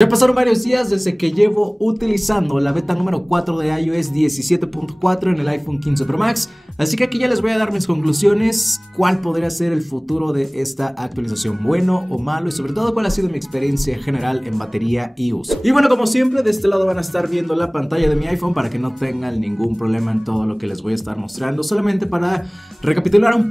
Ya pasaron varios días desde que llevo utilizando la beta número 4 de iOS 17.4 en el iPhone 15 Pro Max, así que aquí ya les voy a dar mis conclusiones, cuál podría ser el futuro de esta actualización, bueno o malo y sobre todo cuál ha sido mi experiencia general en batería y uso. Y bueno, como siempre, de este lado van a estar viendo la pantalla de mi iPhone para que no tengan ningún problema en todo lo que les voy a estar mostrando, solamente para recapitular un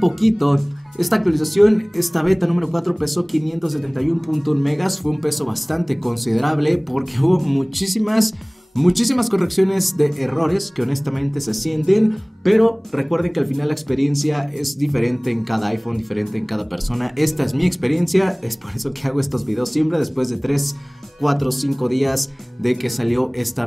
poquito esta actualización, esta beta número 4 pesó 571.1 megas, fue un peso bastante considerable porque hubo muchísimas Muchísimas correcciones de errores que honestamente se sienten, pero recuerden que al final la experiencia es diferente en cada iPhone, diferente en cada persona. Esta es mi experiencia, es por eso que hago estos videos siempre después de 3, 4, 5 días de que salió esta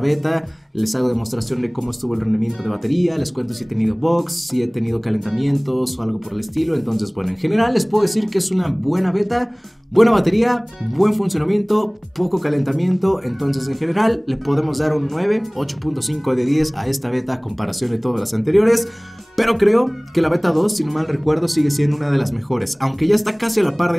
beta. Les hago demostración de cómo estuvo el rendimiento de batería, les cuento si he tenido box, si he tenido calentamientos o algo por el estilo. Entonces, bueno, en general les puedo decir que es una buena beta, buena batería, buen funcionamiento, poco calentamiento. Entonces, en general, le podemos dar un 9, 8.5 de 10 a esta beta a comparación de todas las anteriores. Pero creo que la beta 2, si no mal recuerdo, sigue siendo una de las mejores. Aunque ya está casi a la par de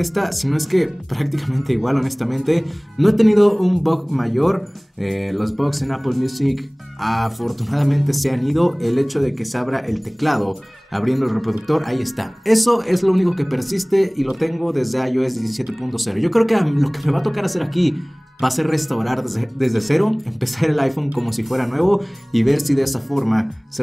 esta, si no es que prácticamente igual, honestamente. No he tenido un bug mayor. Eh, los bugs en Apple Music afortunadamente se han ido. El hecho de que se abra el teclado abriendo el reproductor, ahí está. Eso es lo único que persiste y lo tengo desde iOS 17.0. Yo creo que lo que me va a tocar hacer aquí va a ser restaurar desde, cero, empezar el iPhone como si fuera nuevo y ver si de esa forma se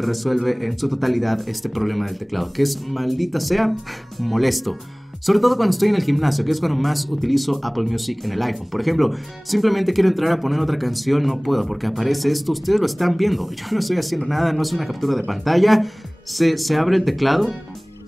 resuelve en su totalidad este problema del teclado, que es maldita sea molesto. Sobre todo cuando estoy en el gimnasio, que es cuando más utilizo Apple Music en el iPhone. Por ejemplo, simplemente quiero entrar a poner otra canción, no puedo porque aparece esto, ustedes lo están viendo. Yo no estoy haciendo nada, no es una captura de pantalla. Se, se abre el teclado,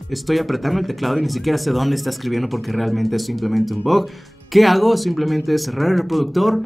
estoy apretando el teclado y ni siquiera sé dónde está escribiendo porque realmente es simplemente un bug. ¿Qué hago? Simplemente cerrar el reproductor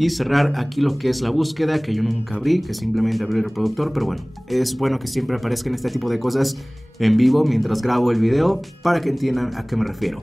y cerrar aquí lo que es la búsqueda que yo nunca abrí, que simplemente abrí el reproductor, pero bueno, es bueno que siempre aparezcan este tipo de cosas en vivo mientras grabo el video para que entiendan a qué me refiero.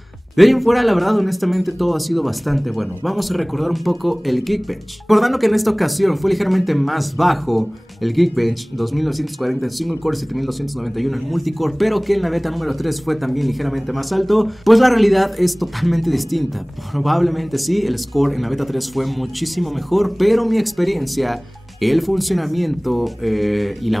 De ahí en fuera, la verdad, honestamente, todo ha sido bastante bueno. Vamos a recordar un poco el Geekbench. Recordando que en esta ocasión fue ligeramente más bajo el Geekbench 2940 en single core, 7291 en multicore, pero que en la beta número 3 fue también ligeramente más alto, pues la realidad es totalmente distinta. Probablemente sí, el score en la beta 3 fue muchísimo mejor, pero mi experiencia el funcionamiento eh, y la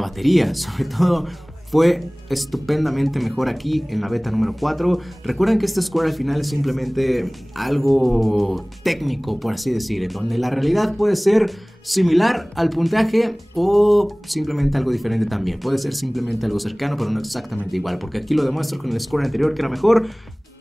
batería, sobre todo, fue estupendamente mejor aquí en la beta número 4. Recuerden que este score al final es simplemente algo técnico, por así decir, donde la realidad puede ser similar al puntaje o simplemente algo diferente también. Puede ser simplemente algo cercano, pero no exactamente igual, porque aquí lo demuestro con el score anterior que era mejor,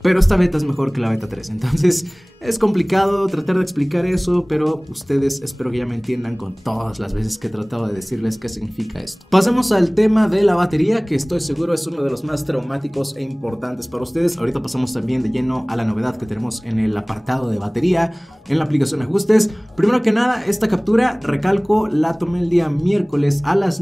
pero esta beta es mejor que la beta 3. Entonces es complicado tratar de explicar eso, pero ustedes espero que ya me entiendan con todas las veces que he tratado de decirles qué significa esto. Pasemos al tema de la batería, que estoy seguro es uno de los más traumáticos e importantes para ustedes. Ahorita pasamos también de lleno a la novedad que tenemos en el apartado de batería, en la aplicación ajustes. Primero que nada, esta captura, recalco, la tomé el día miércoles a las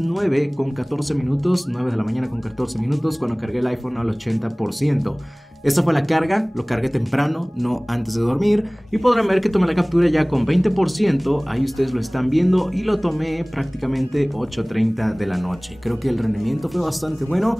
9 con 14 minutos, 9 de la mañana con 14 minutos, cuando cargué el iPhone al 80%. Esta fue la carga, lo cargué temprano, no antes de dormir. Y podrán ver que tomé la captura ya con 20%, ahí ustedes lo están viendo, y lo tomé prácticamente 8.30 de la noche. Creo que el rendimiento fue bastante bueno.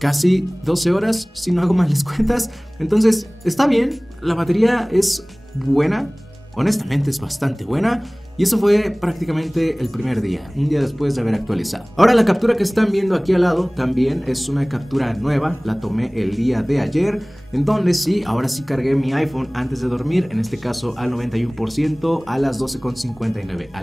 Casi 12 horas, si no hago mal las cuentas. Entonces, está bien, la batería es buena, honestamente es bastante buena. Y eso fue prácticamente el primer día, un día después de haber actualizado. Ahora la captura que están viendo aquí al lado también es una captura nueva, la tomé el día de ayer, en donde sí, ahora sí cargué mi iPhone antes de dormir, en este caso al 91% a las 12.59, a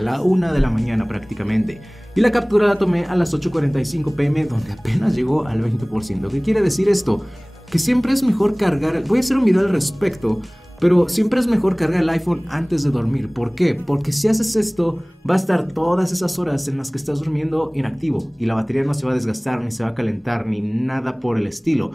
la 1 de la mañana prácticamente. Y la captura la tomé a las 8.45 pm, donde apenas llegó al 20%. ¿Qué quiere decir esto? Que siempre es mejor cargar, voy a hacer un video al respecto, pero siempre es mejor cargar el iPhone antes de dormir. ¿Por qué? Porque si haces esto, va a estar todas esas horas en las que estás durmiendo inactivo y la batería no se va a desgastar, ni se va a calentar, ni nada por el estilo.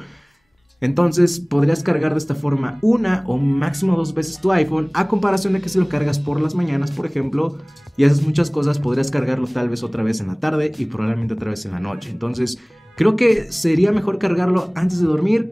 Entonces podrías cargar de esta forma una o máximo dos veces tu iPhone a comparación de que si lo cargas por las mañanas, por ejemplo, y haces muchas cosas, podrías cargarlo tal vez otra vez en la tarde y probablemente otra vez en la noche. Entonces creo que sería mejor cargarlo antes de dormir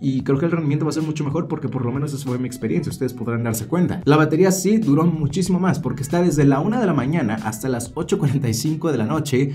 y creo que el rendimiento va a ser mucho mejor porque por lo menos esa fue mi experiencia, ustedes podrán darse cuenta. La batería sí duró muchísimo más porque está desde la 1 de la mañana hasta las 8.45 de la noche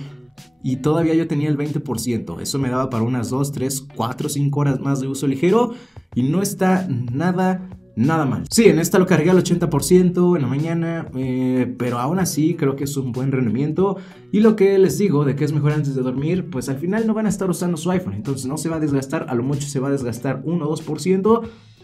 y todavía yo tenía el 20%. Eso me daba para unas 2, 3, 4, 5 horas más de uso ligero y no está nada nada mal. Sí, en esta lo cargué al 80% en la mañana, eh, pero aún así creo que es un buen rendimiento. Y lo que les digo de que es mejor antes de dormir, pues al final no van a estar usando su iPhone, entonces no se va a desgastar, a lo mucho se va a desgastar 1 o 2%.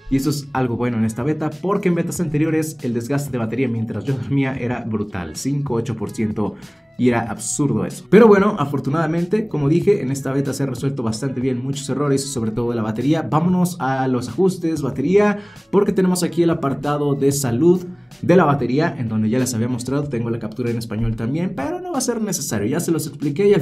Y eso es algo bueno en esta beta, porque en betas anteriores el desgaste de batería mientras yo dormía era brutal, 5-8% y era absurdo eso. Pero bueno, afortunadamente, como dije, en esta beta se ha resuelto bastante bien muchos errores, sobre todo de la batería. Vámonos a los ajustes, batería, porque tenemos aquí el apartado de salud de la batería, en donde ya les había mostrado, tengo la captura en español también, pero no va a ser necesario, ya se los expliqué y al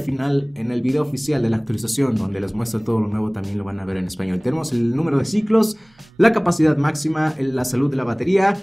final en el video oficial de la actualización, donde les muestro todo lo nuevo, también lo van a ver en español. Tenemos el número de ciclos, la capacidad máxima, la salud de la batería,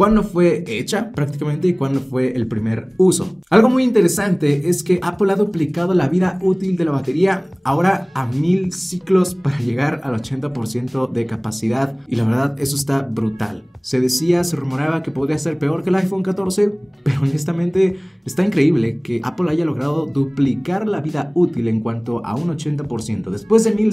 cuándo fue hecha prácticamente y cuándo fue el primer uso. Algo muy interesante es que Apple ha duplicado la vida útil de la batería ahora a mil ciclos para llegar al 80% de capacidad y la verdad eso está brutal. Se decía, se rumoraba que podría ser peor que el iPhone 14, pero honestamente está increíble que Apple haya logrado duplicar la vida útil en cuanto a un 80%. Después de mil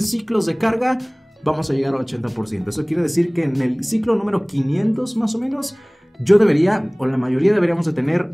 ciclos de carga, vamos a llegar al 80%. Eso quiere decir que en el ciclo número 500 más o menos yo debería, o la mayoría deberíamos de tener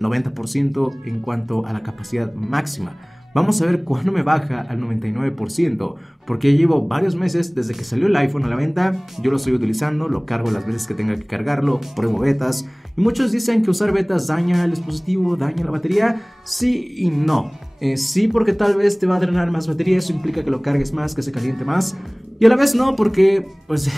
90% en cuanto a la capacidad máxima. Vamos a ver cuándo me baja al 99%, porque llevo varios meses desde que salió el iPhone a la venta, yo lo estoy utilizando, lo cargo las veces que tenga que cargarlo, pruebo betas, y muchos dicen que usar betas daña el dispositivo, daña la batería, sí y no. Eh, sí porque tal vez te va a drenar más batería, eso implica que lo cargues más, que se caliente más, y a la vez no porque pues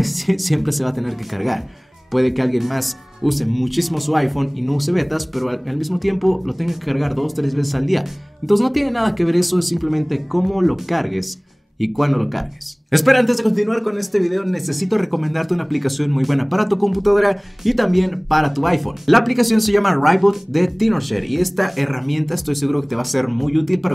siempre se va a tener que cargar. Puede que alguien más use muchísimo su iPhone y no use betas, pero al, al mismo tiempo lo tenga que cargar dos, tres veces al día. Entonces no tiene nada que ver eso, es simplemente cómo lo cargues y cuándo lo cargues. Espera, antes de continuar con este video, necesito recomendarte una aplicación muy buena para tu computadora y también para tu iPhone. La aplicación se llama Ryboot de Tenorshare y esta herramienta estoy seguro que te va a ser muy útil para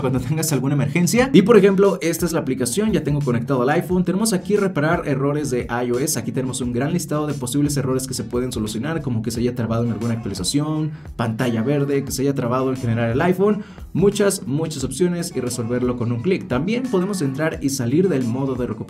cuando tengas alguna emergencia. Y por ejemplo, esta es la aplicación, ya tengo conectado al iPhone. Tenemos aquí reparar errores de iOS. Aquí tenemos un gran listado de posibles errores que se pueden solucionar, como que se haya trabado en alguna actualización, pantalla verde, que se haya trabado en generar el iPhone. Muchas, muchas opciones y resolverlo con un clic. También podemos entrar y salir del modo de recuperación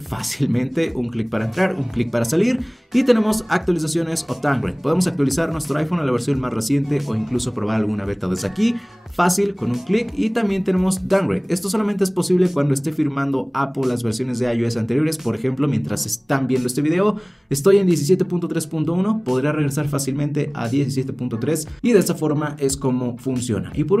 fácilmente, un clic para entrar, un clic para salir y tenemos actualizaciones o downgrade. Podemos actualizar nuestro iPhone a la versión más reciente o incluso probar alguna beta desde aquí, fácil con un clic y también tenemos downgrade. Esto solamente es posible cuando esté firmando Apple las versiones de iOS anteriores, por ejemplo, mientras están viendo este video, estoy en 17.3.1, podrá regresar fácilmente a 17.3 y de esta forma es como funciona. Y por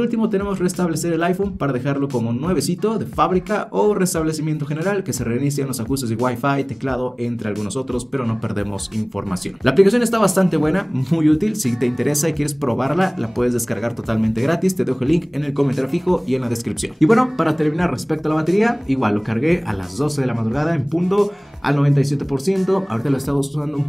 último tenemos restablecer el iPhone para dejarlo como nuevecito de fábrica o restablecimiento general que se reinician los ajustes de Wi-Fi, teclado, entre algunos otros, pero no perdemos información. La aplicación está bastante buena, muy útil. Si te interesa y quieres probarla, la puedes descargar totalmente gratis. Te dejo el link en el comentario fijo y en la descripción. Y bueno, para terminar respecto a la batería, igual lo cargué a las 12 de la madrugada en punto al 97%. Ahorita lo he estado usando un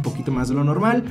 poquito más de lo normal.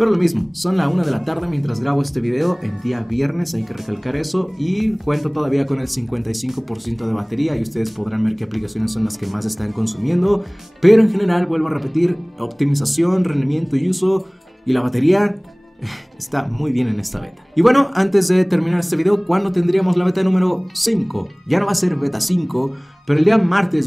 Pero lo mismo, son la una de la tarde mientras grabo este video en día viernes, hay que recalcar eso, y cuento todavía con el 55% de batería y ustedes podrán ver qué aplicaciones son las que más están consumiendo, pero en general vuelvo a repetir, optimización, rendimiento y uso, y la batería está muy bien en esta beta. Y bueno, antes de terminar este video, ¿cuándo tendríamos la beta número 5? Ya no va a ser beta 5, pero el día martes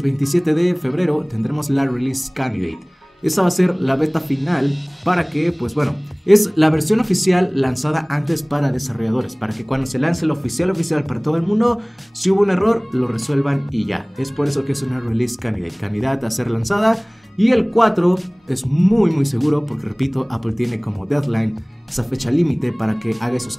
27 de febrero tendremos la release candidate. Esa va a ser la beta final para que, pues bueno, es la versión oficial lanzada antes para desarrolladores, para que cuando se lance la oficial oficial para todo el mundo, si hubo un error, lo resuelvan y ya. Es por eso que es una release candidate, candidata a ser lanzada. Y el 4 es muy muy seguro porque repito, Apple tiene como deadline esa fecha límite para que haga esos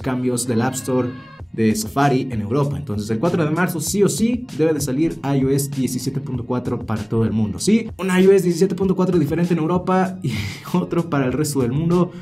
cambios del App Store de Safari en Europa. Entonces el 4 de marzo sí o sí debe de salir iOS 17.4 para todo el mundo. Sí, un iOS 17.4 diferente en Europa y otro para el resto del mundo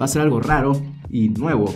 va a ser algo raro y nuevo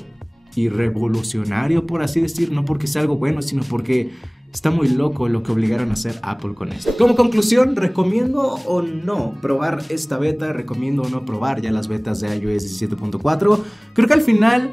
y revolucionario por así decir, no porque sea algo bueno, sino porque Está muy loco lo que obligaron a hacer Apple con esto. Como conclusión, ¿recomiendo o no probar esta beta? ¿Recomiendo o no probar ya las betas de iOS 17.4? Creo que al final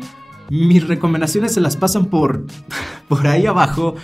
mis recomendaciones se las pasan por, por ahí abajo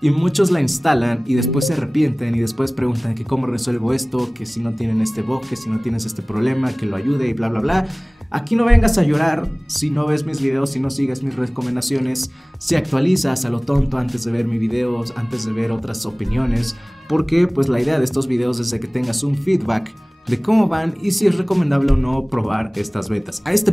y muchos la instalan y después se arrepienten y después preguntan que cómo resuelvo esto, que si no tienen este bug, que si no tienes este problema, que lo ayude y bla bla bla. Aquí no vengas a llorar si no ves mis videos, si no sigues mis recomendaciones, si actualizas a lo tonto antes de ver mis videos, antes de ver otras opiniones, porque pues la idea de estos videos es que tengas un feedback de cómo van y si es recomendable o no probar estas betas. A este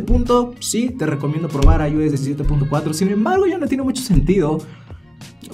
punto, sí, te recomiendo probar iOS 17.4, sin embargo ya no tiene mucho sentido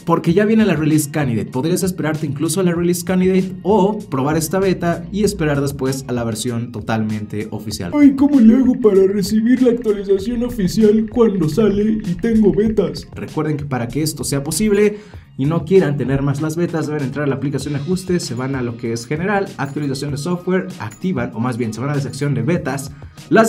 porque ya viene la release candidate. Podrías esperarte incluso a la release candidate o probar esta beta y esperar después a la versión totalmente oficial. Ay, ¿cómo le hago para recibir la actualización oficial cuando sale y tengo betas? Recuerden que para que esto sea posible, y no quieran tener más las betas, deben entrar a la aplicación de ajustes, se van a lo que es general, actualización de software, activan, o más bien se van a la sección de betas, las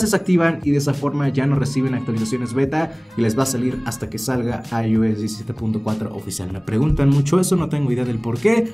desactivan y de esa forma ya no reciben actualizaciones beta y les va a salir hasta que salga iOS 17.4 oficial. Me preguntan mucho eso, no tengo idea del por qué.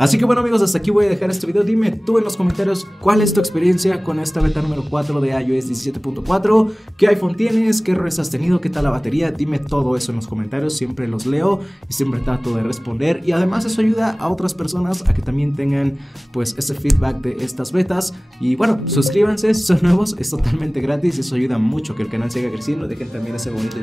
Así que bueno amigos, hasta aquí voy a dejar este video. Dime tú en los comentarios cuál es tu experiencia con esta beta número 4 de iOS 17.4. ¿Qué iPhone tienes? ¿Qué errores has tenido? ¿Qué tal la batería? Dime todo eso en los comentarios. Siempre los leo y siempre trato de responder. Y además eso ayuda a otras personas a que también tengan pues ese feedback de estas betas. Y bueno, suscríbanse si son nuevos. Es totalmente gratis eso ayuda mucho que el canal siga creciendo. Dejen también ese bonito y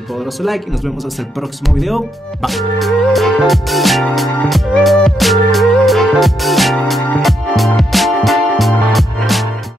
poderoso like y nos vemos hasta el próximo video. Bye.